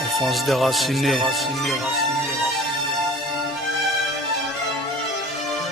Enfance déracinée.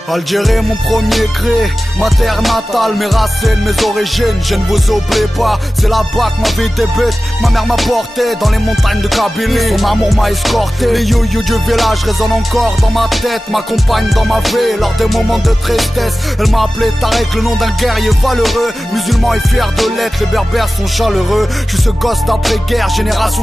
Algérie, mon premier cré, ma terre natale, mes racines, mes origines, je ne vous oublie pas. C'est là-bas que ma vie débute. Ma mère m'a porté dans les montagnes de Kabylie. Son amour m'a escorté. Les you-you du village résonnent encore dans ma tête, m'accompagnent dans ma vie lors des moments de tristesse. Elle m'a appelé Tarek, le nom d'un guerrier valeureux. Musulman et fier de l'être, les berbères sont chaleureux. Je suis ce gosse d'après-guerre, génération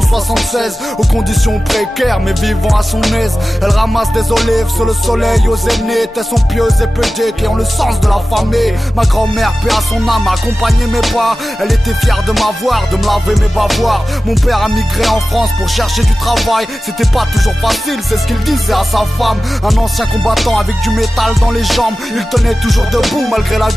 76, aux conditions précaires, mais vivant à son aise. Elle ramasse des olives sur le soleil aux zénith, elles sont pieuses et petites qui ont le sens de la famille. Ma grand-mère, paix à son âme, accompagnait mes pas. Elle était fière de m'avoir, de me laver mes bavoirs. Mon père a migré en France pour chercher du travail. C'était pas toujours facile, c'est ce qu'il disait à sa femme. Un ancien combattant avec du métal dans les jambes. Il tenait toujours debout malgré la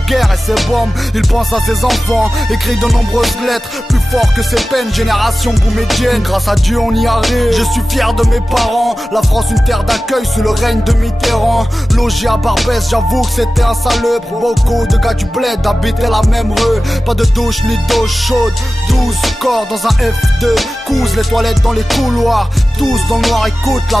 guerre et ses bombes. Il pense à ses enfants, écrit de nombreuses lettres. Plus fort que ses peines, génération boumédienne. Grâce à Dieu, on y arrive. Je suis fier de mes parents. La France, une terre d'accueil sous le règne de Mitterrand. Logé à J'avoue que c'était un salubre. Beaucoup de gars du bled habitaient la même rue. Pas de douche ni d'eau chaude. 12 corps dans un F2. Cousent les toilettes dans les couloirs. Tous dans le noir, écoute la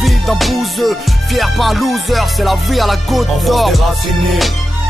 vie d'un bouseux. Fier pas un loser, c'est la vie à la goutte d'or. déraciné,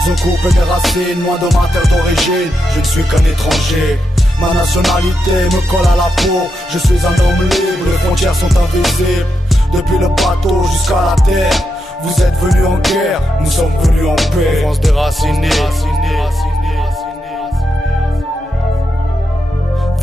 ils ont coupé mes racines, loin de ma terre d'origine. Je ne suis qu'un étranger. Ma nationalité me colle à la peau. Je suis un homme libre, les frontières sont invisibles. Depuis le bateau jusqu'à la terre. Vous êtes venus en guerre, nous sommes venus en paix. Enfance déracinée.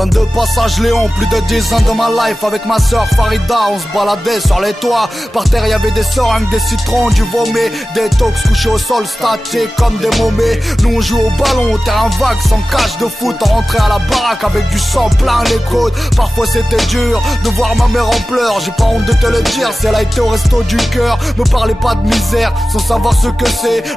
22 passages Léon, plus de 10 ans de ma life avec ma soeur Farida, on se baladait sur les toits. Par terre y avait des seringues, des citrons, du vomi, des tox couchés au sol statiques comme des momies. Nous on joue au ballon, au terrain vague, sans cache de foot, on rentrait à la baraque avec du sang plein les côtes. Parfois c'était dur de voir ma mère en pleurs, j'ai pas honte de te le dire, si elle a été au resto du cœur. Me parlez pas de misère, sans savoir ce que c'est.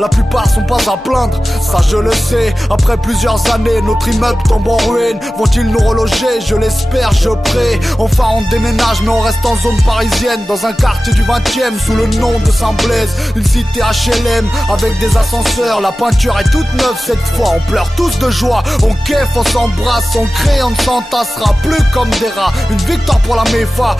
La plupart sont pas à plaindre, ça je le sais. Après plusieurs années, notre immeuble tombe en ruine. Vont-ils nous Je l'espère, je prie. Enfin, on déménage, mais on reste en zone parisienne. Dans un quartier du 20 e sous le nom de Saint-Blaise. Une cité HLM avec des ascenseurs. La peinture est toute neuve cette fois. On pleure tous de joie. On kiffe, on s'embrasse. On crée, on ne s'entassera plus comme des rats. Une victoire pour la MEFA.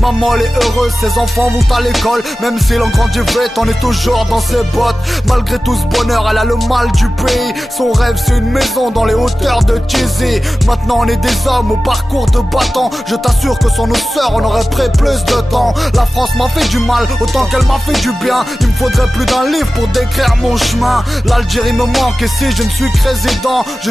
Maman, elle est heureuse. Ses enfants vont à l'école. Même si l'on grandit vite, on est toujours dans ses bottes. Malgré tout ce bonheur, elle a le mal du pays. Son rêve, c'est une maison dans les hauteurs de Tizi. Maintenant, on est des hommes au parcours de battant. Je t'assure que sans nos sœurs, on aurait pris plus de temps. La France m'a fait du mal, autant qu'elle m'a fait du bien. Il me faudrait plus d'un livre pour décrire mon chemin. L'Algérie me manque et si je ne suis que résident, je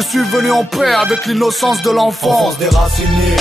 suis venu en paix avec l'innocence de l'enfant. Enfance déracinée,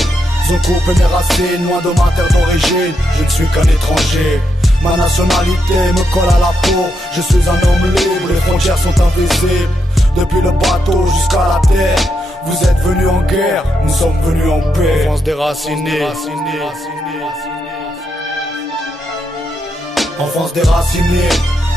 ils ont coupé mes racines, loin de ma terre d'origine. Je ne suis qu'un étranger. Ma nationalité me colle à la peau. Je suis un homme libre, les frontières sont invisibles. Depuis le bateau jusqu'à la terre. Vous êtes venus en guerre, nous sommes venus en paix. Enfance déracinée. Enfance déracinée,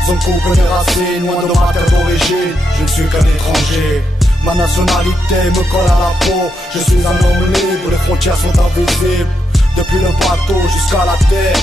ils ont coupé mes racines, loin de ma terre d'origine. Je ne suis qu'un étranger. Ma nationalité me colle à la peau. Je suis un homme libre, les frontières sont invisibles. Depuis le bateau jusqu'à la terre.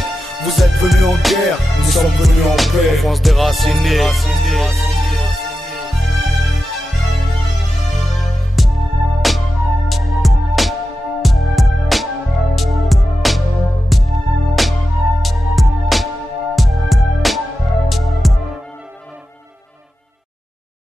Vous êtes venus en guerre, nous sommes venus en paix. Enfance déracinée.